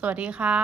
สวัสดีค่ะ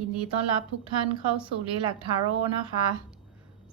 ยินดีต้อนรับทุกท่านเข้าสู่ Relax Tarot นะคะ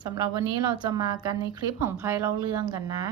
สำหรับวันนี้เราจะมากันในคลิปของไพ่เล่าเรื่องกันนะ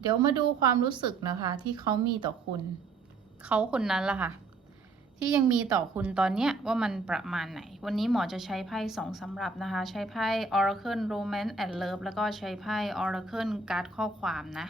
เดี๋ยวมาดูความรู้สึกนะคะ ที่เขามีต่อคุณ เขาคนนั้นล่ะค่ะ ที่ยังมีต่อคุณตอนเนี้ยว่ามันประมาณไหน วันนี้หมอจะใช้ไพ่สองสำหรับนะคะ ใช้ไพ่ Oracle Romance and Love แล้วก็ใช้ไพ่ Oracle การ์ดข้อความนะ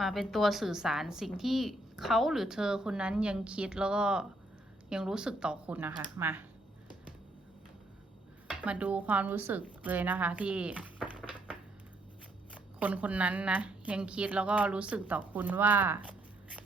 มาเป็นตัวสื่อสารสิ่งที่เขาหรือเธอคนนั้นยังคิดแล้วก็ ยังรู้สึกต่อคุณนะคะ มา มาดูความรู้สึกเลยนะคะที่ คนคนนั้นนะยังคิดแล้วก็รู้สึกต่อคุณว่า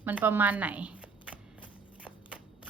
มันประมาณไหน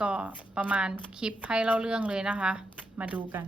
ก็ประมาณคลิปไพ่เล่าเรื่องเลยนะคะ มาดูกัน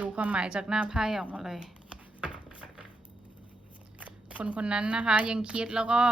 ดูความหมายจากหน้าไพ่ออกมาเลย คนคนนั้นนะคะยังคิดแล้วก็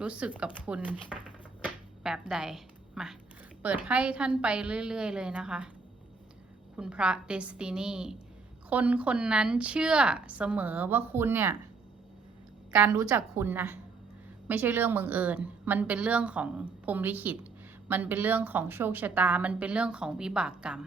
รู้สึกกับคุณแบบใด เปิดไพ่ท่านไปเรื่อย ๆ เลยนะคะ คุณพระเดสตินีคนคนนั้นเชื่อเสมอว่าคุณเนี่ย การรู้จักคุณนะ ไม่ใช่เรื่องบังเอิญ มันเป็นเรื่องของพรหมลิขิต มันเป็นเรื่องของโชคชะตา มันเป็นเรื่องของวิบากกรรม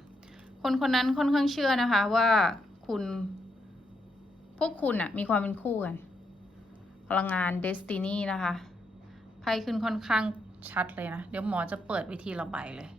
คนคนนั้นค่อนข้างเชื่อนะคะว่าคุณ พวกคุณอะมีความเป็นคู่กัน พลังงานเดสตินีนะคะไพ่ขึ้นค่อนข้าง ชัดเลยนะ เดี๋ยวหมอจะเปิดวิธีระบายเลย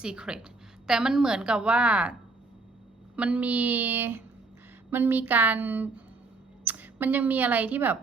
Secret แต่มันเหมือนกับว่ามันมีมันมีการ มันยังมีอะไรที่แบบ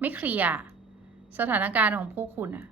ไม่เคลียร์สถานการณ์ของพวกคุณอะ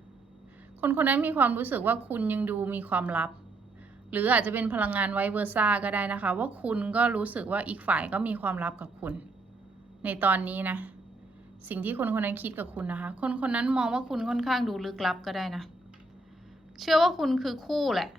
คนคนนั้นมีความรู้สึกว่าคุณยังดูมีความลับ หรืออาจจะเป็นพลังงานไวเวอร์ซ่าก็ได้นะคะ ว่าคุณก็รู้สึกว่าอีกฝ่ายก็มีความลับกับคุณ ในตอนนี้นะ สิ่งที่คนคนนั้นคิดกับคุณนะคะ คนคนนั้นมองว่าคุณค่อนข้างดูลึกลับก็ได้นะ เชื่อว่าคุณคือคู่แหละ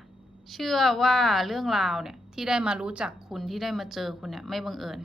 เชื่อว่าเรื่องราวเนี่ยที่ได้มารู้จักคุณที่ได้มาเจอคุณเนี่ยไม่บังเอิญ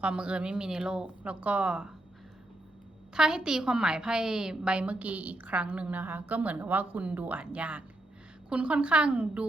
ความบังเอิญไม่มีในโลก แล้วก็ ถ้าให้ตีความหมายไพ่ใบเมื่อกี้อีกครั้งหนึ่งนะคะ ก็เหมือนกับว่าคุณดูอ่านยาก คุณค่อนข้างดู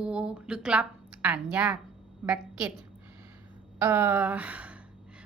ลึกลับ อ่านยากแบ็กเก็ตเอ่อ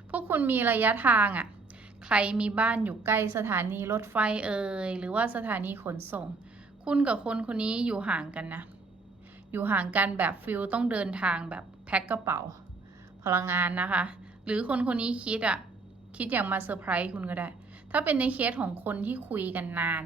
พวกคุณมีระยะทางอะ ใครมีบ้านอยู่ใกล้สถานีรถไฟเอ่ยหรือว่าสถานีขนส่ง คุณกับคนคนนี้อยู่ห่างกันนะ อยู่ห่างกันแบบฟิลต้องเดินทางแบบแพ็คกระเป๋า พลังงานนะคะ หรือคนคนนี้คิดอะคิดอย่างมาเซอร์ไพรส์คุณก็ได้ ถ้าเป็นในเคสของคนที่คุยกันนาน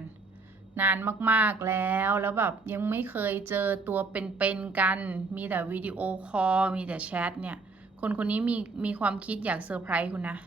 นานมากๆแล้วแล้วแบบยังไม่เคยเจอตัวเป็นๆกัน มีแต่วิดีโอคอลมีแต่แชทเนี่ย คนคนนี้มีมีความคิดอยากเซอร์ไพรส์คุณนะ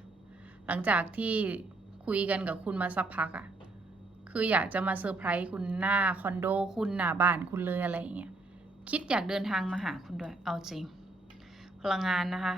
หลังจากที่คุยกันกับคุณมาสักพักอะ่ะคืออยากจะมาเซอร์ไพรส์คุณหน้าคอนโดคุณหน้าบ้านคุณเลยอะไรอย่างเงี้ยคิดอยากเดินทางมาหาคุณด้วย เอาจริง พลังงานนะคะ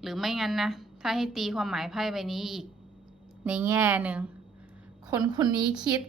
หรือไม่งั้นนะ ถ้าให้ตีความหมายไพ่ใบนี้อีก ในแง่หนึ่งคนคนนี้คิด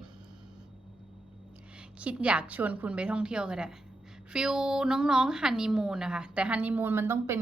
คิดอยากชวนคุณไปท่องเที่ยวก็ได้ฟิลน้องๆฮันนีมูนนะคะ แต่ฮันนีมูนมันต้องเป็น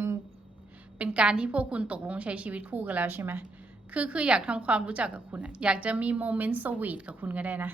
เป็นการที่พวกคุณตกลงใช้ชีวิตคู่กันแล้วใช่ไหม คือคืออยากทำความรู้จักกับคุณอะอยากจะมีโมเมนต์สวีทกับคุณก็ได้นะ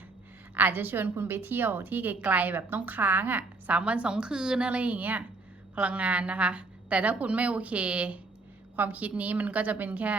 อาจจะชวนคุณไปเที่ยวที่ไกลๆแบบต้องค้างอะสามวันสองคืนอะไรอย่างเงี้ยพลังงานนะคะ แต่ถ้าคุณไม่โอเค ความคิดนี้มันก็จะเป็นแค่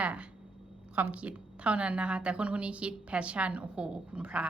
ความคิดเท่านั้นนะคะ แต่คนคนนี้คิดแพชชั่นโอ้โห คุณพระ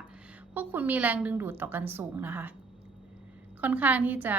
พวกคุณมีแรงดึงดูดต่อกันสูงนะคะ ค่อนข้างที่จะ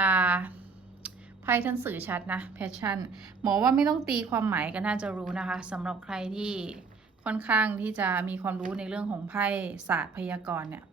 ไพ่ท่านสื่อชัดนะแพชชั่นหมอว่าไม่ต้องตีความหมายก็น่าจะรู้นะคะสำหรับใครที่ ค่อนข้างที่จะมีความรู้ในเรื่องของไพ่ศาสตร์พยากรณ์เนี่ย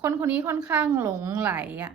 คนคนนี้ค่อนข้างหลงไหลอะ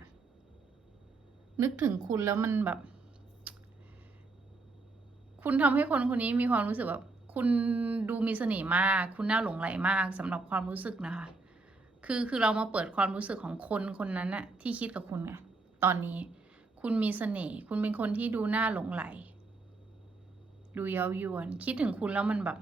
นึกถึงคุณแล้วมันแบบ คุณทำให้คนคนนี้มีความรู้สึกแบบคุณดูมีเสน่ห์มาก คุณน่าหลงไหลมากสำหรับความรู้สึกนะคะ คือคือเรามาเปิดความรู้สึกของคนคนนั้นน่ะที่คิดกับคุณไงตอนนี้ คุณมีเสน่ห์คุณเป็นคนที่ดูน่าหลงไหล ดูเย้ายวน คิดถึงคุณแล้วมันแบบ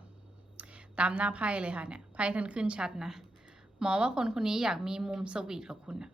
ตามหน้าไพ่เลยค่ะเนี่ยไพ่ท่านขึ้นชัดนะหมอว่าคนคนนี้อยากมีมุมสวีทกับคุณอะ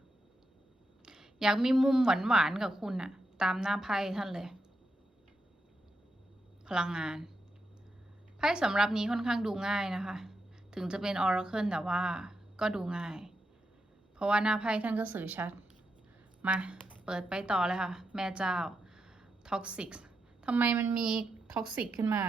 อยากมีมุมหวานหวานกับคุณอะตามหน้าไพ่ท่านเลย พลังงานไพ่สำหรับนี้ค่อนข้างดูง่ายนะคะ ถึงจะเป็น Oracle แต่ว่าก็ดูง่าย เพราะว่าหน้าไพ่ท่านก็สื่อชัด มา เปิดไปต่อเลยค่ะ แม่เจ้า Toxic ทำไมมันมี Toxic ขึ้นมา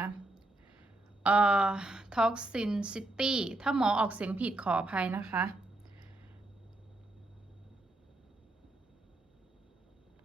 เอ่อ Toxicity ถ้าหมอออกเสียงผิดขออภัยนะคะ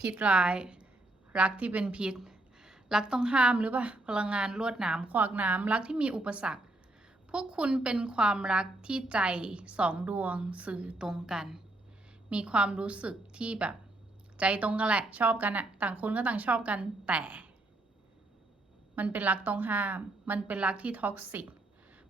พิษร้าย รักที่เป็นพิษ รักต้องห้ามหรือเปล่า พลังงานลวดหนามขวากน้ำรักที่มีอุปสรรค พวกคุณเป็นความรักที่ใจสองดวงสื่อตรงกัน มีความรู้สึกที่แบบ ใจตรงกันแหละชอบกันอะต่างคนก็ต่างชอบกันแต่ มันเป็นรักต้องห้าม มันเป็นรักที่ท็อกซิก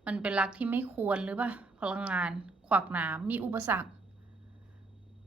มันเป็นรักที่ไม่ควรหรือเปล่าพลังงาน ขวากหนามมีอุปสรรค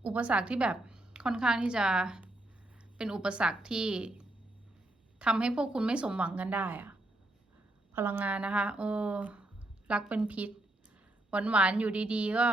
อุปสรรคที่แบบค่อนข้างที่จะเป็นอุปสรรคที่ทำให้พวกคุณไม่สมหวังกันได้อะพลังงานนะคะ เออ รักเป็นพิษ หวานหวานๆอยู่ดีๆ ก็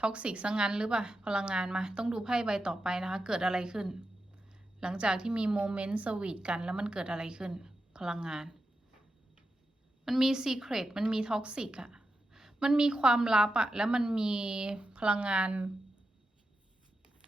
ท็อกซิกซะงั้นหรือเปล่า พลังงานมา ต้องดูไพ่ใบต่อไปนะคะ เกิดอะไรขึ้น หลังจากที่มีโมเมนต์สวีทกันแล้วมันเกิดอะไรขึ้น พลังงาน มันมีซีเครตมันมีท็อกซิกอะมันมีความลับอะแล้วมันมีพลังงาน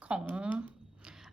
ของ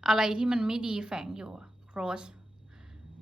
อะไรที่มันไม่ดีแฝงอยู่อะ cross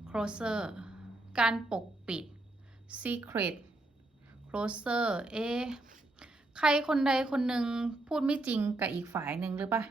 crosser การปกปิด secret closer เอ๊ใครคนใดคนหนึ่งพูดไม่จริงกับอีกฝ่ายหนึ่งหรือปะ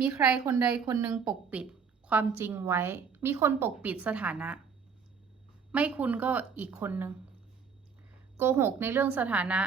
มีใครคนใดคนหนึ่งปกปิด ความจริงไว้ มีคนปกปิดสถานะ ไม่คุณก็อีกคนหนึ่งโกหกในเรื่องสถานะ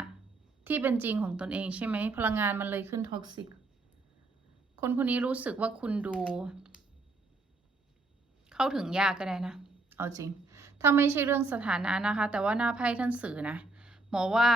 ที่เป็นจริงของตนเองใช่ไหมพลังงานมันเลยขึ้นท็อกซิกคนคนนี้รู้สึกว่าคุณดู เข้าถึงยากก็ได้นะ เอาจริง ถ้าไม่ใช่เรื่องสถานะนะคะ แต่ว่าหน้าไพ่ท่านสื่อนะหมอว่า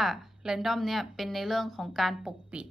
แรนดอมเนี่ยเป็นในเรื่องของการปกปิด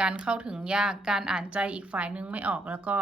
การเข้าถึงยากการอ่านใจอีกฝ่ายนึงไม่ออกแล้วก็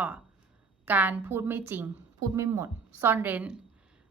การพูดไม่จริง พูดไม่หมด ซ่อนเร้น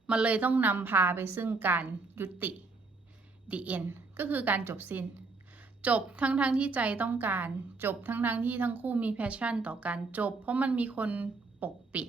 มันเลยต้องนำพาไปซึ่งการยุติ the end ก็คือการจบสิ้น จบทั้งๆทที่ใจต้องการ จบทั้งๆทที่ทั้งคู่มีแพชชั่นต่อกันจบ เพราะมันมีคนปกปิด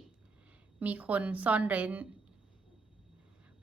มีคนซ่อนเร้น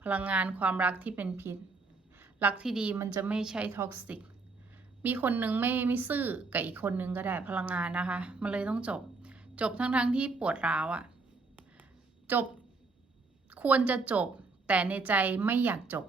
พลังงานความรักที่เป็นพิษ รักที่ดีมันจะไม่ใช่ท็อกซิก มีคนนึงไม่ไม่ซื่อกับอีกคนนึงก็ได้พลังงานนะคะ มันเลยต้องจบ จบทั้งๆทที่ปวดร้าวอะจบควรจะจบ แต่ในใจไม่อยากจบ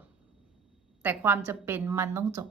แต่ความจะเป็นมันต้องจบ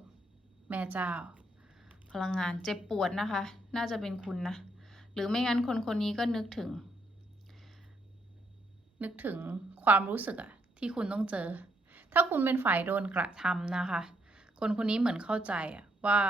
แม่เจ้า พลังงานเจ็บปวดนะคะ น่าจะเป็นคุณนะ หรือไม่งั้นคนคนนี้ก็นึกถึง นึกถึงความรู้สึกอะที่คุณต้องเจอ ถ้าคุณเป็นฝ่ายโดนกระทำนะคะ คนคนนี้เหมือนเข้าใจอะว่า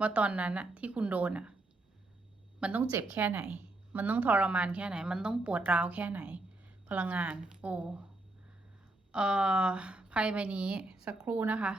ว่าตอนนั้นอะที่คุณโดนอะมันต้องเจ็บแค่ไหน มันต้องทรมานแค่ไหน มันต้องปวดร้าวแค่ไหน พลังงาน โอ้เอ่อไพ่ใบนี้สักครู่นะคะ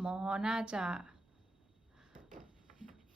หมอน่าจะ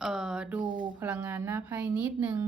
เอ่อดูพลังงานหน้าไพ่นิดนึง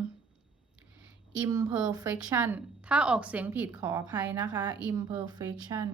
imperfection ถ้าออกเสียงผิดขออภัยนะคะ imperfection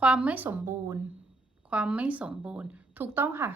ความไม่สมบูรณ์ ความไม่สมบูรณ์ ถูกต้องค่ะ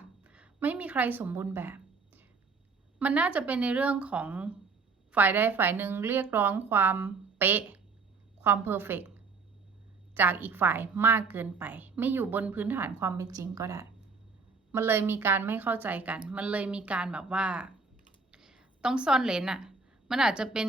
ไม่มีใครสมบูรณ์แบบ มันน่าจะเป็นในเรื่องของ ฝ่ายใดฝ่ายหนึ่งเรียกร้องความเป๊ะ ความเพอร์เฟกจากอีกฝ่ายมากเกินไป ไม่อยู่บนพื้นฐานความเป็นจริงก็ได้ มันเลยมีการไม่เข้าใจกัน มันเลยมีการแบบว่า ต้องซ่อนเลนอะมันอาจจะเป็น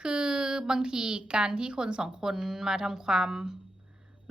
คือบางทีการที่คนสองคนมาทำความ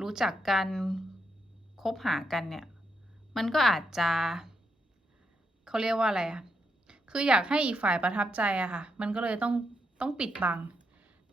รู้จักกันคบหากันเนี่ย มันก็อาจจะเขาเรียกว่าอะไรอะ คืออยากให้อีกฝ่ายประทับใจอะค่ะ มันก็เลยต้องต้องปิดบัง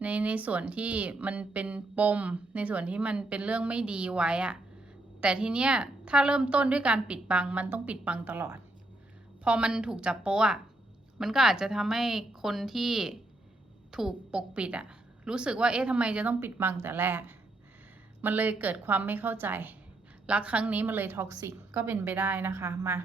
ในในส่วนที่มันเป็นปม ในส่วนที่มันเป็นเรื่องไม่ดีไว้อะแต่ทีเนี้ยถ้าเริ่มต้นด้วยการปิดบัง มันต้องปิดบังตลอด พอมันถูกจับโป๊ะอะมันก็อาจจะทำให้คนที่ถูกปกปิดอะรู้สึกว่าเอ๊ะทำไมจะต้องปิดบังแต่แรก มันเลยเกิดความไม่เข้าใจ รักครั้งนี้มันเลยท็อกซิกก็เป็นไปได้นะคะมา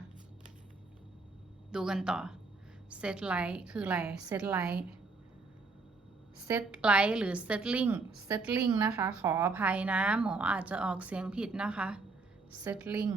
ดูกันต่อ เซตไลท์คืออะไรเซตไลท์เซตไลท์หรือเซตลิงเซตลิงนะคะ ขออภัยนะ หมออาจจะออกเสียงผิดนะคะเซตลิง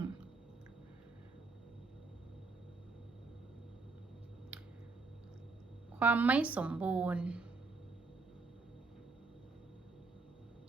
ความไม่สมบูรณ์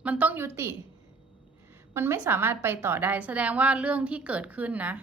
มันต้องยุติ มันไม่สามารถไปต่อได้ แสดงว่าเรื่องที่เกิดขึ้นนะ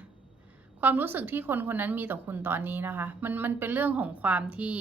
ความรู้สึกที่คนคนนั้นมีต่อคุณตอนนี้นะคะ มันมันเป็นเรื่องของความที่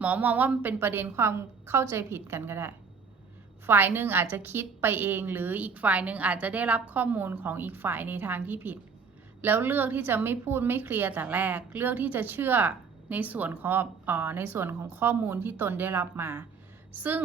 หมอมองว่ามันเป็นประเด็นความเข้าใจผิดกันก็ได้ ฝ่ายหนึ่งอาจจะคิดไปเอง หรืออีกฝ่ายหนึ่งอาจจะได้รับข้อมูลของอีกฝ่ายในทางที่ผิด แล้วเลือกที่จะไม่พูดไม่เคลียร์แต่แรก เลือกที่จะเชื่อในส่วนของออในส่วนของข้อมูลที่ตนได้รับมา ซึ่ง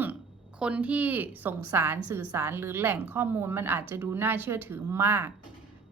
คนที่ส่งสารสื่อสารหรือแหล่งข้อมูลมันอาจจะดูน่าเชื่อถือมาก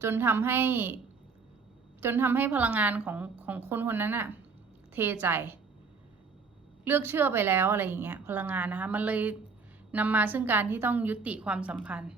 จนทำให้ จนทำให้พลังงานของของคนคนนั้นอะเทใจ เลือกเชื่อไปแล้วอะไรอย่างเงี้ย พลังงานนะคะ มันเลยนำมาซึ่งการที่ต้องยุติความสัมพันธ์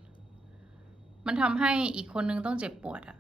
มันทำให้อีกคนนึงต้องเจ็บปวดอะ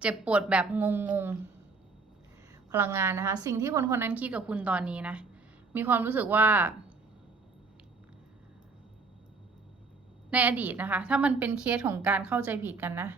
เจ็บปวดแบบงงๆพลังงานนะคะ สิ่งที่คนคนนั้นคิดกับคุณตอนนี้นะ มีความรู้สึกว่า ในอดีตนะคะ ถ้ามันเป็นเคสของการเข้าใจผิดกันนะ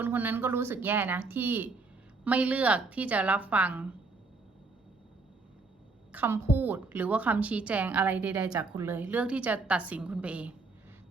คนคนนั้นก็รู้สึกแย่นะ ที่ไม่เลือกที่จะรับฟังคำพูดหรือว่าคำชี้แจงอะไรใด ๆ จากคุณเลย เลือกที่จะตัดสินคุณไปเอง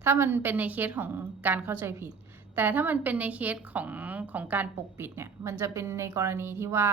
ถ้ามันเป็นในเคสของการเข้าใจผิด แต่ถ้ามันเป็นในเคสของของการปกปิดเนี่ย มันจะเป็นในกรณีที่ว่า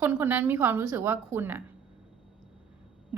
คนคนนั้นมีความรู้สึกว่าคุณอะ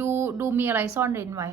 ดูดูมีอะไรซ่อนเร้นไว้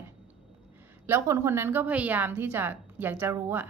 แล้วคนคนนั้นก็พยายามที่จะอยากจะรู้อะ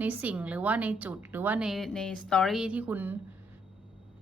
ในสิ่งหรือว่าในจุดหรือว่าในในสตอรี่ที่คุณ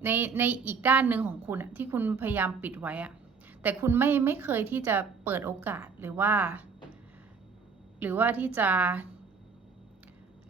ในในอีกด้านหนึ่งของคุณอะที่คุณพยายามปิดไว้อะแต่คุณไม่ไม่เคยที่จะเปิดโอกาสหรือว่า หรือว่าที่จะ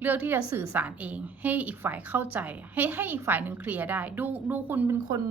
เลือกที่จะสื่อสารเอง ให้อีกฝ่ายเข้าใจ ให้ให้อีกฝ่ายหนึ่งเคลียร์ได้ ดูดูคุณเป็นคน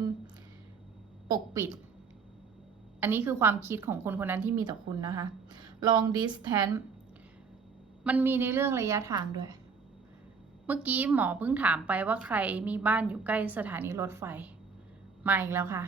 ปกปิด อันนี้คือความคิดของคนคนนั้นที่มีต่อคุณนะคะ long distance มันมีในเรื่องระยะทางด้วย เมื่อกี้หมอเพิ่งถามไปว่าใครมีบ้านอยู่ใกล้สถานีรถไฟ มาอีกแล้วค่ะ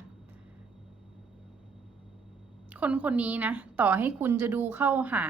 คนคนนี้นะ ต่อให้คุณจะดูเข้าหา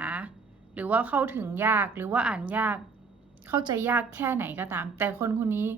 หรือว่าเข้าถึงยากหรือว่าอ่านยาก เข้าใจยากแค่ไหนก็ตาม แต่คนคนนี้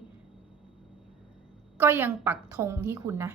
ก็ยังปักธงที่คุณนะ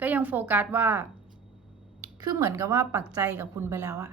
ก็ยังโฟกัสว่า คือเหมือนกับว่าปักใจกับคุณไปแล้วอะ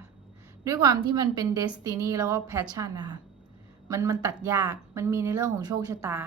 ด้วยความที่มันเป็นเดสตินีแล้วก็แพชชั่นนะคะ มันมันตัดยาก มันมีในเรื่องของโชคชะตา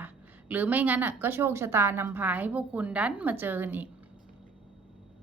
หรือไม่งั้นอะก็โชคชะตานำพาให้พวกคุณดันมาเจอกันอีก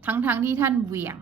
ทั้งๆทที่ท่านเหวี่ยง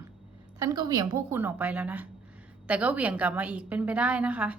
ท่านก็เหวี่ยงพวกคุณออกไปแล้วนะ แต่ก็เหวี่ยงกลับมาอีกเป็นไปได้นะคะ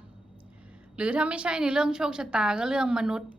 หรือถ้าไม่ใช่ในเรื่องโชคชะตาก็เรื่องมนุษย์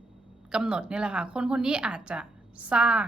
กำหนดนี่แหละค่ะ คนคนนี้อาจจะสร้าง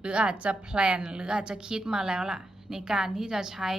หรืออาจจะแพลนหรืออาจจะคิดมาแล้วล่ะ ในการที่จะใช้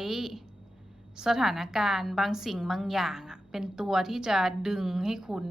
สถานการณ์บางสิ่งบางอย่างอะ เป็นตัวที่จะดึงให้คุณ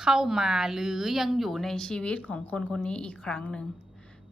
เข้ามาหรือยังอยู่ในชีวิตของคนคนนี้อีกครั้งหนึ่ง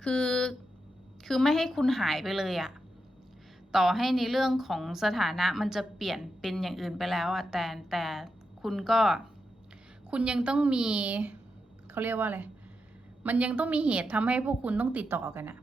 คือคือไม่ให้คุณหายไปเลยอะต่อให้ในเรื่องของสถานะมันจะเปลี่ยนเป็นอย่างอื่นไปแล้วอะแต่แต่คุณก็ คุณยังต้องมีเขาเรียกว่าอะไรมันยังต้องมีเหตุทำให้พวกคุณต้องติดต่อกันอะ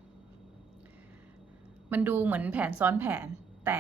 มันดูเหมือนแผนซ้อนแผนแต่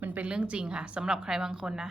มันเป็นเรื่องจริงค่ะสำหรับใครบางคนนะ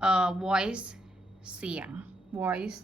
เอ่อ voice เสียง voice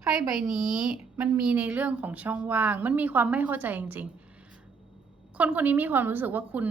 ไพ่ใบนี้มันมีในเรื่องของช่องว่าง มันมีความไม่เข้าใจจริง ๆ คนคนนี้มีความรู้สึกว่าคุณ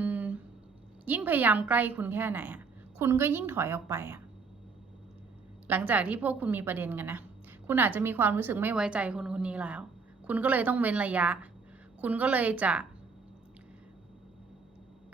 ยิ่งพยายามใกล้คุณแค่ไหนอะ คุณก็ยิ่งถอยออกไปอะ หลังจากที่พวกคุณมีประเด็นกันนะ คุณอาจจะมีความรู้สึกไม่ไว้ใจคนคนนี้แล้ว คุณก็เลยต้องเว้นระยะ คุณก็เลยจะ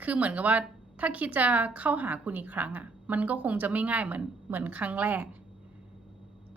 คือเหมือนกับว่า ถ้าคิดจะเข้าหาคุณอีกครั้งอะ มันก็คงจะไม่ง่ายเหมือนเหมือนครั้งแรก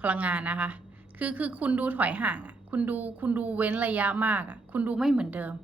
พลังงานนะคะ คือคือคุณดูถอยห่างอะ คุณดูคุณดูเว้นระยะมากอะ คุณดูไม่เหมือนเดิม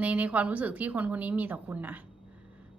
ในในความรู้สึกที่คนคนนี้มีต่อคุณนะ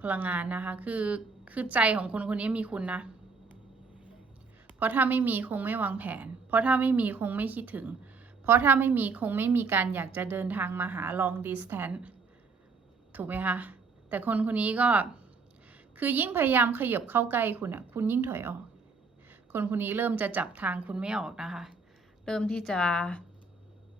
พลังงานนะคะ คือคือใจของคนคนนี้มีคุณนะ เพราะถ้าไม่มีคงไม่วางแผน เพราะถ้าไม่มีคงไม่คิดถึง เพราะถ้าไม่มีคงไม่มีการอยากจะเดินทางมาหา long distance ถูกไหมคะ แต่คนคนนี้ก็ คือยิ่งพยายามขยับเข้าใกล้คุณอะคุณยิ่งถอยออก คนคนนี้เริ่มจะจับทางคุณไม่ออกนะคะ เริ่มที่จะ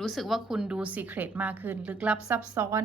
รู้สึกว่าคุณดูซีเครตมากขึ้น ลึกลับซับซ้อน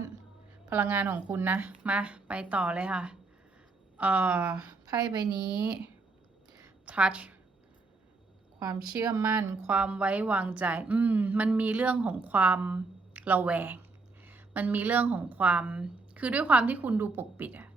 พลังงานของคุณนะ มาไปต่อเลยค่ะเอ่อไพ่ใบนี้ touch ความเชื่อมั่น ความไว้วางใจ อืม มันมีเรื่องของความระแวง มันมีเรื่องของความ คือด้วยความที่คุณดูปกปิดอะ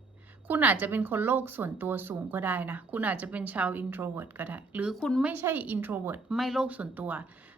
คุณอาจจะเป็นคนโลกส่วนตัวสูงก็ได้นะ คุณอาจจะเป็นชาว introvert ก็ได้ หรือคุณไม่ใช่ introvert ไม่โลกส่วนตัว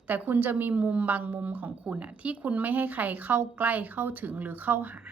แต่คุณจะมีมุมบางมุมของคุณอะที่คุณไม่ให้ใครเข้าใกล้เข้าถึงหรือเข้าหา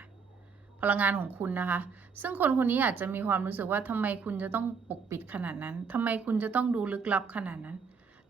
พลังงานของคุณนะคะ ซึ่งคนคนนี้อาจจะมีความรู้สึกว่าทำไมคุณจะต้องปกปิดขนาดนั้นทำไมคุณจะต้องดูลึกลับขนาดนั้น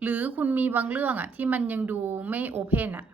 หรือคุณมีบางเรื่องอะที่มันยังดูไม่โอเพนอะ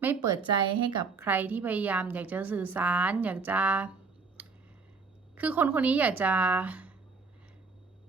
ไม่เปิดใจให้กับใครที่พยายาม อยากจะสื่อสาร อยากจะ คือคนคนนี้อยากจะ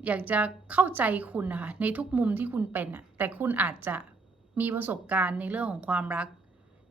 อยากจะเข้าใจคุณนะคะในทุกมุมที่คุณเป็นอะแต่คุณอาจจะมีประสบการณ์ในเรื่องของความรัก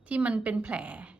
ที่มันเป็นแผล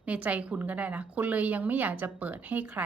ในใจคุณก็ได้นะ คุณเลยยังไม่อยากจะเปิดให้ใคร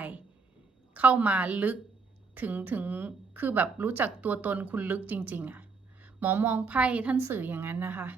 เข้ามาลึกถึงถึงคือแบบรู้จักตัวตนคุณลึกจริง ๆอะหมอมองไพ่ท่านสื่ออย่างนั้นนะคะ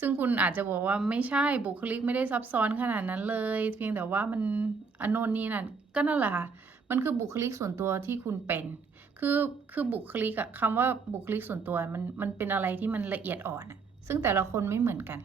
ซึ่งคุณอาจจะบอกว่าไม่ใช่บุคลิกไม่ได้ซับซ้อนขนาดนั้นเลย เพียงแต่ว่ามันอนนนี่นั่นก็นั่นแหละค่ะ มันคือบุคลิกส่วนตัวที่คุณเป็น คือคือบุคลิกอะคำว่าบุคลิกส่วนตัวมันมันเป็นอะไรที่มันละเอียดอ่อนอะซึ่งแต่ละคนไม่เหมือนกัน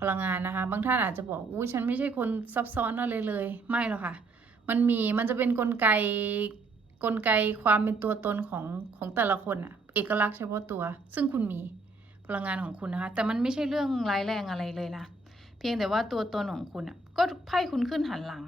พลังงานนะคะ บางท่านอาจจะบอกอุ้ยฉันไม่ใช่คนซับซ้อนอะไรเลย ไม่หรอกค่ะ มันมีมันจะเป็นกลไกกลไกความเป็นตัวตนของของแต่ละคนอะเอกลักษณ์เฉพาะตัว ซึ่งคุณมีพลังงานของคุณนะคะ แต่มันไม่ใช่เรื่องร้ายแรงอะไรเลยนะ เพียงแต่ว่าตัวตนของคุณอะก็ไพ่คุณขึ้นหันหลัง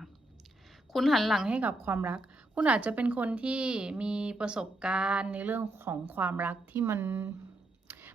คุณหันหลังให้กับความรัก คุณอาจจะเป็นคนที่มีประสบการณ์ในเรื่องของความรักที่มัน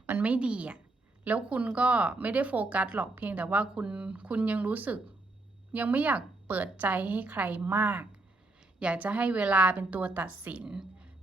มันไม่ดีอะแล้วคุณก็ไม่ได้โฟกัสหรอกเพียงแต่ว่าคุณคุณยังรู้สึก ยังไม่อยากเปิดใจให้ใครมาก อยากจะให้เวลาเป็นตัวตัดสิน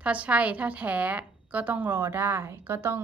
ถ้าใช่ถ้าแท้ก็ต้องรอได้ ก็ต้อง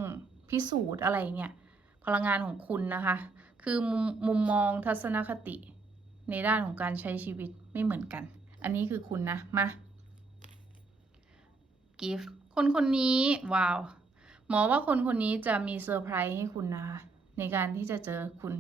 พิสูจน์อะไรเงี้ยพลังงานของคุณนะคะ คือมุมมุมมองทัศนคติ ในด้านของการใช้ชีวิตไม่เหมือนกัน อันนี้คือคุณนะ มา กิฟต์คนคนนี้ว้าว หมอว่าคนคนนี้จะมีเซอร์ไพรส์ให้คุณนะคะในการที่จะเจอคุณ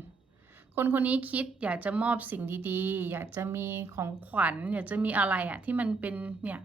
คนคนนี้คิดอยากจะมอบสิ่งดีๆ อยากจะมีของขวัญ อยากจะมีอะไรอะที่มันเป็นเนี่ย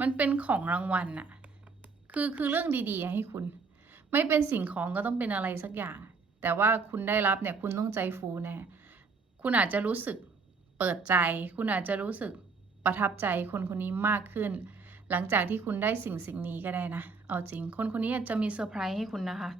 มันเป็นของรางวัลอะคือคือเรื่องดีๆ ให้คุณ ไม่เป็นสิ่งของก็ต้องเป็นอะไรสักอย่าง แต่ว่าคุณได้รับเนี่ยคุณต้องใจฟูแน่ คุณอาจจะรู้สึกเปิดใจ คุณอาจจะรู้สึกประทับใจคนคนนี้มากขึ้น หลังจากที่คุณได้สิ่งสิ่งนี้ก็ได้นะ เอาจริง คนคนนี้อาจจะมีเซอร์ไพรส์ให้คุณนะคะ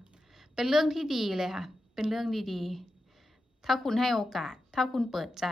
เป็นเรื่องที่ดีเลยค่ะ เป็นเรื่องดีๆ ถ้าคุณให้โอกาส ถ้าคุณเปิดใจ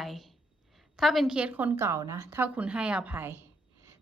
ถ้าเป็นเคสคนเก่านะ ถ้าคุณให้อภัย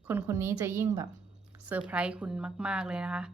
คนคนนี้จะยิ่งแบบเซอร์ไพรส์คุณมาก ๆ เลยนะคะ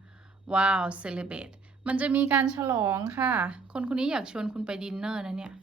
ว้าวเซเลเบตมันจะมีการฉลองค่ะ คนคนนี้อยากชวนคุณไปดินเนอร์นะเนี่ย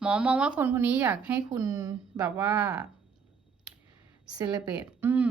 หมอมองว่าคนคนนี้อยากให้คุณแบบว่าเซเลบตอืม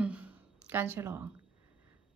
การฉลอง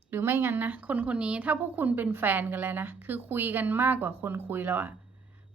หรือไม่งั้นนะ คนคนนี้ถ้าพวกคุณเป็นแฟนกันแล้วนะ คือคุยกันมากกว่าคนคุยแล้วอะ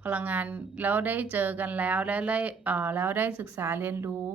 พลังงานแล้วได้เจอกันแล้วได้ได้เอ่อแล้วได้ศึกษาเรียนรู้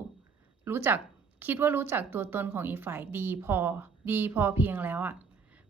รู้จักคิดว่ารู้จักตัวตนของอีกฝ่ายดีพอ ดีพอเพียงแล้วอะ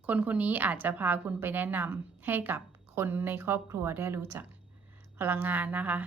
คนคนนี้อาจจะพาคุณไปแนะนำให้กับคนในครอบครัวได้รู้จักพลังงานนะคะ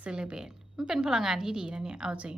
เซเลเบตมันเป็นพลังงานที่ดีนะเนี่ย เอาจริง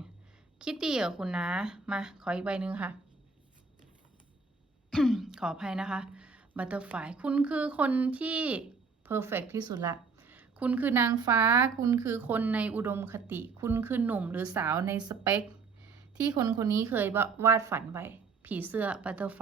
คิดดีกับคุณนะ มา ขออีกใบหนึ่งค่ะ ขออภัยนะคะบัตเตอร์ฟคุณคือคนที่เพอร์เฟกที่สุดละ คุณคือนางฟ้า คุณคือคนในอุดมคติ คุณคือหนุ่มหรือสาวในสเปค ที่คนคนนี้เคยวาดฝันไว้ ผีเสื้อบัตเตอร์ฟ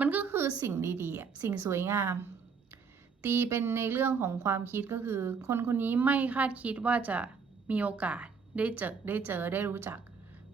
มันก็คือสิ่งดีๆ สิ่งสวยงามตีเป็นในเรื่องของความคิดก็คือ คนคนนี้ไม่คาดคิดว่าจะ มีโอกาสได้เจอได้เจอได้รู้จัก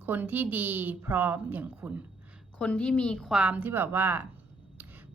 คนที่ดีพร้อมอย่างคุณ คนที่มีความที่แบบว่า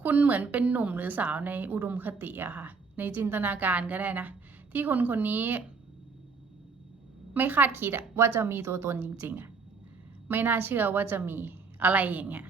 คุณเหมือนเป็นหนุ่มหรือสาวในอุดมคติอะค่ะ ในจินตนาการก็ได้นะ ที่คนคนนี้ ไม่คาดคิดอะว่าจะมีตัวตนจริง ๆอะไม่น่าเชื่อว่าจะมีอะไรอย่างเงี้ย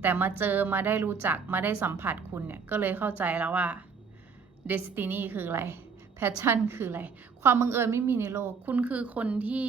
แต่มาเจอมาได้รู้จักมาได้สัมผัสคุณเนี่ย ก็เลยเข้าใจแล้วว่า destiny คืออะไร passion คืออะไร ความบังเอิญไม่มีในโลก คุณคือคนที่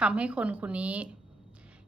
ทำให้คนคนนี้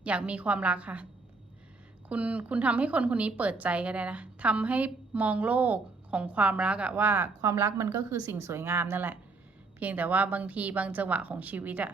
อยากมีความรักค่ะ คุณคุณทำให้คนคนนี้เปิดใจก็ได้นะทำให้มองโลกของความรักอะว่าความรักมันก็คือสิ่งสวยงามนั่นแหละ เพียงแต่ว่าบางทีบางจังหวะของชีวิตอะ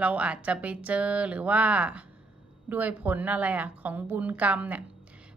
เราอาจจะไปเจอหรือว่าด้วยผลอะไรอะของบุญกรรมเนี่ย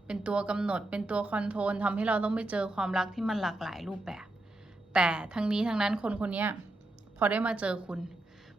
เป็นตัวกำหนดเป็นตัวคอนโทรลทำให้เราต้องไปเจอความรักที่มันหลากหลายรูปแบบ แต่ทั้งนี้ทั้งนั้นคนคนนี้พอได้มาเจอคุณ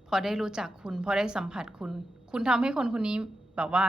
พอได้รู้จักคุณ พอได้สัมผัสคุณ คุณทำให้คนคนนี้แบบว่า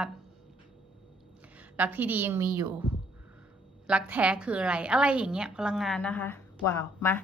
รักที่ดียังมีอยู่ รักแท้คืออะไร อะไรอย่างเงี้ยพลังงานนะคะ ว้าว มา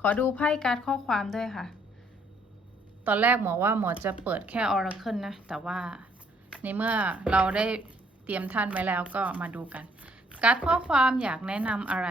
ขอดูไพ่การ์ดข้อความด้วยค่ะ ตอนแรกหมอว่าหมอจะเปิดแค่ Oracle นะ แต่ว่าในเมื่อเราได้เตรียมท่านไว้แล้วก็มาดูกัน การ์ดข้อความอยากแนะนำอะไร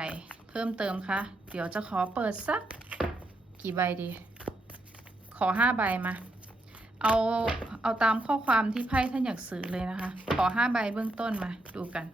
เพิ่มเติมคะ เดี๋ยวจะขอเปิดสักกี่ใบดี ขอห้าใบมา เอาเอาตามข้อความที่ไพ่ท่านอยากสื่อเลยนะคะ ขอห้าใบเบื้องต้นมาดูกัน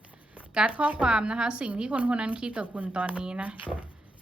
การ์ดข้อความนะคะ สิ่งที่คนคนนั้นคิดกับคุณตอนนี้นะ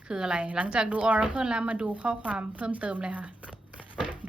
คืออะไร หลังจากดู Oracle แล้วมาดูข้อความเพิ่มเติมเลยค่ะ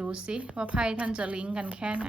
ดูสิว่าไพ่ท่านจะลิงก์กันแค่ไหน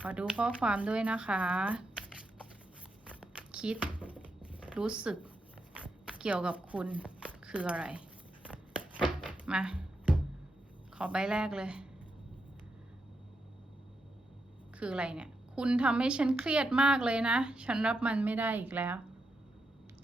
ขอดูข้อความด้วยนะคะ คิด รู้สึก เกี่ยวกับคุณคืออะไร มา ขอใบแรกเลย คืออะไรเนี่ย คุณทำให้ฉันเครียดมากเลยนะ ฉันรับมันไม่ได้อีกแล้ว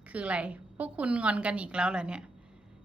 คืออะไร พวกคุณงอนกันอีกแล้วเหรอเนี่ย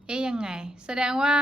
เอ๊ยยังไง แสดงว่า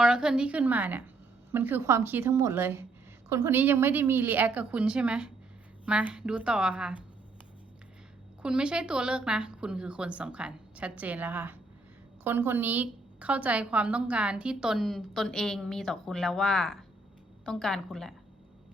Oracle ที่ขึ้นมาเนี่ย มันคือความคิดทั้งหมดเลย คนคนนี้ยังไม่ได้มีรีแอคกับคุณใช่ไหมมาดูต่อค่ะ คุณไม่ใช่ตัวเลือกนะ คุณคือคนสำคัญชัดเจนแล้วค่ะ คนคนนี้เข้าใจความต้องการที่ตนตนเองมีต่อคุณแล้วว่า ต้องการคุณแหละ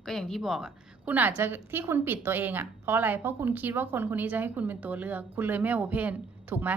ก็อย่างที่บอกอะ่ะ คุณอาจจะที่คุณปิดตัวเองอะ่ะ เพราะอะไร เพราะคุณคิดว่าคนคนนี้จะให้คุณเป็นตัวเลือก คุณเลยไม่โอเพนถูกไหม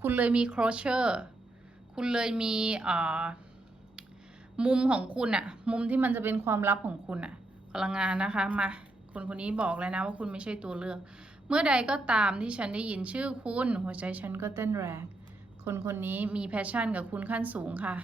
คุณเลยมีครอเชอร์ คุณเลยมีอ่อมุมของคุณอะมุมที่มันจะเป็นความลับของคุณอะพลังงานนะคะ มาคนคนนี้บอกเลยนะว่าคุณไม่ใช่ตัวเลือก เมื่อใดก็ตามที่ฉันได้ยินชื่อคุณ หัวใจฉันก็เต้นแรง คนคนนี้มีแพชชั่นกับคุณขั้นสูงค่ะ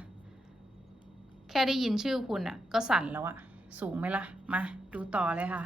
แค่ได้ยินชื่อคุณอะก็สั่นแล้วอะสูงไหมล่ะ มาดูต่อเลยค่ะ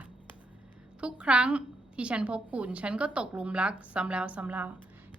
ทุกครั้งที่ฉันพบคุณ ฉันก็ตกหลุมรักซ้ำแล้วซ้ำเล่า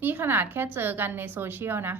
นี่ขนาดแค่เจอกันในโซเชียลนะ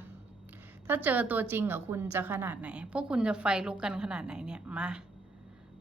ถ้าเจอตัวจริงกับคุณจะขนาดไหน พวกคุณจะไฟลุกกันขนาดไหนเนี่ย มา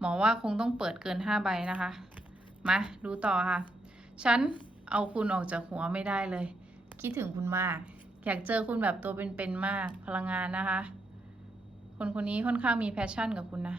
หมอว่าคงต้องเปิดเกินห้าใบนะคะ มาดูต่อค่ะ ฉันเอาคุณออกจากหัวไม่ได้เลย คิดถึงคุณมาก อยากเจอคุณแบบตัวเป็นๆมากพลังงานนะคะ คนคนนี้ค่อนข้างมีแพชชั่นกับคุณนะ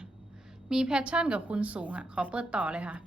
มีแพชชั่นกับคุณสูงอะ่ะ ขอเปิดต่อเลยค่ะ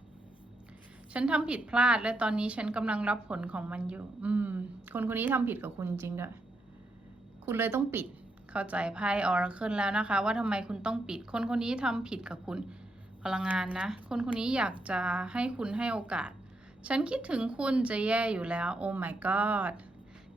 ฉันทำผิดพลาดและตอนนี้ฉันกำลังรับผลของมันอยู่ อืม คนคนนี้ทำผิดกับคุณจริงด้วยคุณเลยต้องปิด เข้าใจไพ่ออร์เคิลแล้วนะคะ ว่าทำไมคุณต้องปิด คนคนนี้ทำผิดกับคุณพลังงานนะ คนคนนี้อยากจะให้คุณให้โอกาส ฉันคิดถึงคุณจะแย่อยู่แล้ว โอ้ my god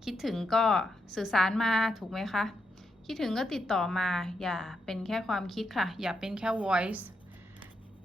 คิดถึงก็สื่อสารมาถูกไหมคะ คิดถึงก็ติดต่อมา อย่าเป็นแค่ความคิดค่ะ อย่าเป็นแค่ voice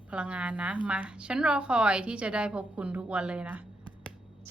พลังงานนะ มา ฉันรอคอยที่จะได้พบคุณทุกวันเลยนะ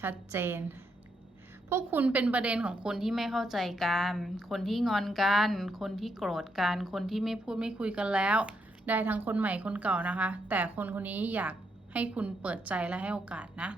ชัดเจน พวกคุณเป็นประเด็นของคนที่ไม่เข้าใจกัน คนที่งอนกัน คนที่โกรธกัน คนที่ไม่พูดไม่คุยกันแล้ว ได้ทั้งคนใหม่คนเก่านะคะ แต่คนคนนี้อยาก ให้คุณเปิดใจและให้โอกาสนะ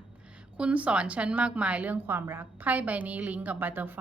คุณสอนฉันมากมายเรื่องความรัก ไพ่ใบนี้ลิงก์กับบัตเตอร์ไฟ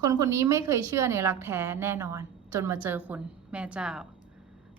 คนคนนี้ไม่เคยเชื่อในรักแท้แน่นอน จนมาเจอคุณแม่เจ้า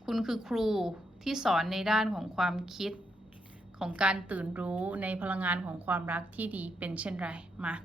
คุณคือครูที่สอนในด้านของความคิดของการตื่นรู้ในพลังงานของความรักที่ดีเป็นเช่นไรมา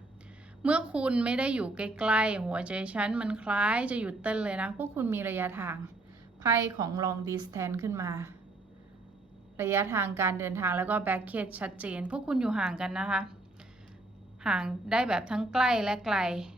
เมื่อคุณไม่ได้อยู่ใกล้ๆ หัวใจฉันมันคล้ายจะหยุดเต้นเลยนะ พวกคุณมีระยะทางไพ่ของ long distance ขึ้นมา ระยะทางการเดินทางแล้วก็ back c a s e ชัดเจน พวกคุณอยู่ห่างกันนะคะ ห่างได้แบบทั้งใกล้และไกล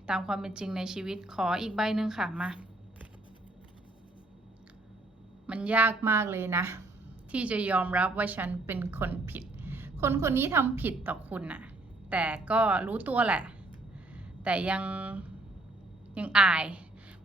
ตามความเป็นจริงในชีวิตขออีกใบหนึ่งค่ะมา มันยากมากเลยนะ ที่จะยอมรับว่าฉันเป็นคนผิด คนคนนี้ทำผิดต่อคุณน่ะแต่ก็รู้ตัวแหละ แต่ยังยังอาย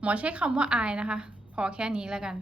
หมอใช้คำว่าอายนะคะ พอแค่นี้แล้วกัน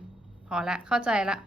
พอละเข้าใจละ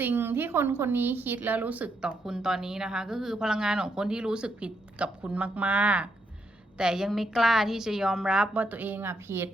สิ่งที่คนคนนี้คิดและรู้สึกต่อคุณตอนนี้นะคะ ก็คือพลังงานของคนที่รู้สึกผิดกับคุณมากๆ แต่ยังไม่กล้าที่จะยอมรับว่าตัวเองอะผิด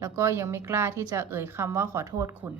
แล้วก็ยังไม่กล้าที่จะเอ่ยคำว่าขอโทษคุณ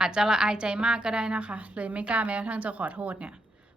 อาจจะละอายใจมากก็ได้นะคะ เลยไม่กล้าแม้กระทั่งจะขอโทษเนี่ย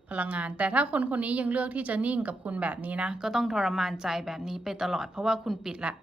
พลังงาน แต่ถ้าคนคนนี้ยังเลือกที่จะนิ่งกับคุณแบบนี้นะ ก็ต้องทรมานใจแบบนี้ไปตลอด เพราะว่าคุณปิดละ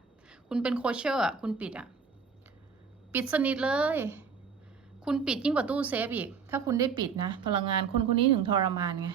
คุณเป็นโคเชอร์อะ คุณปิดอะ ปิดสนิทเลย คุณปิดยิ่งกว่าตู้เซฟอีก ถ้าคุณได้ปิดนะ พลังงานคนคนนี้ถึงทรมานไง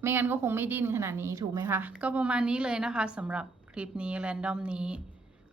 ไม่งั้นก็คงไม่ดิ้นขนาดนี้ถูกไหมคะ ก็ประมาณนี้เลยนะคะสำหรับคลิปนี้แรนดอมนี้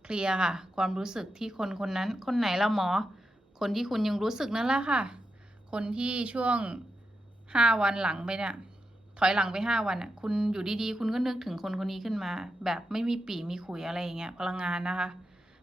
เคลียร์ค่ะ ความรู้สึกที่คนคนนั้น คนไหนละหมอ คนที่คุณยังรู้สึกนั่นแหละค่ะ คนที่ช่วงห้าวันหลังไปเนี่ย ถอยหลังไปห้าวันอะ คุณอยู่ดีๆ คุณก็นึกถึงคนคนนี้ขึ้นมา แบบไม่มีปีมีขุยอะไรอย่างเงี้ย พลังงานนะคะ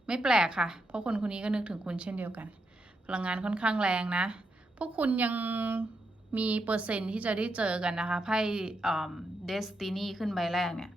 ไม่แปลกค่ะ เพราะคนคนนี้ก็นึกถึงคุณเช่นเดียวกัน พลังงานค่อนข้างแรงนะ พวกคุณยังมีเปอร์เซ็นต์ที่จะได้เจอกันนะคะไพ่เดสตินีขึ้นใบแรกเนี่ย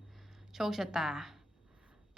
โชคชะตา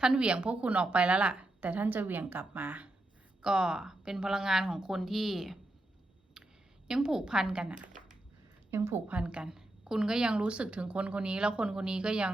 ท่านเหวี่ยงพวกคุณออกไปแล้วล่ะ แต่ท่านจะเหวี่ยงกลับมา ก็เป็นพลังงานของคนที่ ยังผูกพันกันอะยังผูกพันกัน คุณก็ยังรู้สึกถึงคนคนนี้ แล้วคนคนนี้ก็ยัง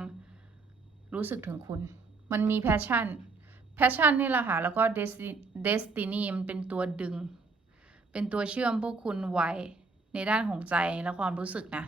รู้สึกถึงคุณ มันมีแพชชั่น แพชชั่นนี่แหละค่ะ แล้วก็เดสตินีมันเป็นตัวดึง เป็นตัวเชื่อมพวกคุณไว้ในด้านของใจและความรู้สึกนะ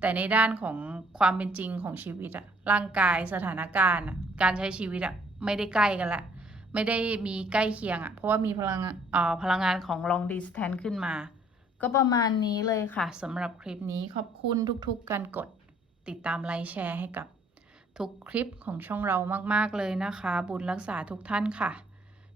แต่ในด้านของความเป็นจริงของชีวิตอะร่างกายสถานการณ์การใช้ชีวิตอะไม่ได้ใกล้กันละไม่ได้มีใกล้เคียงอะเพราะว่ามีพลังออพลังงานของ long distance ขึ้นมา ก็ประมาณนี้เลยค่ะสำหรับคลิปนี้ขอบคุณทุกๆ การกดติดตามไลค์แชร์ให้กับทุกคลิปของช่องเรามาก ๆ เลยนะคะ บุญรักษาทุกท่านค่ะ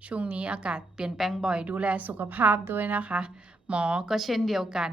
ช่วงนี้อากาศเปลี่ยนแปลงบ่อยดูแลสุขภาพด้วยนะคะ หมอก็เช่นเดียวกัน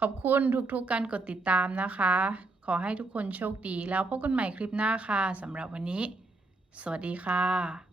ขอบคุณทุกๆการกดติดตามนะคะ ขอให้ทุกคนโชคดีแล้วพบกันใหม่คลิปหน้าค่ะสำหรับวันนี้ สวัสดีค่ะ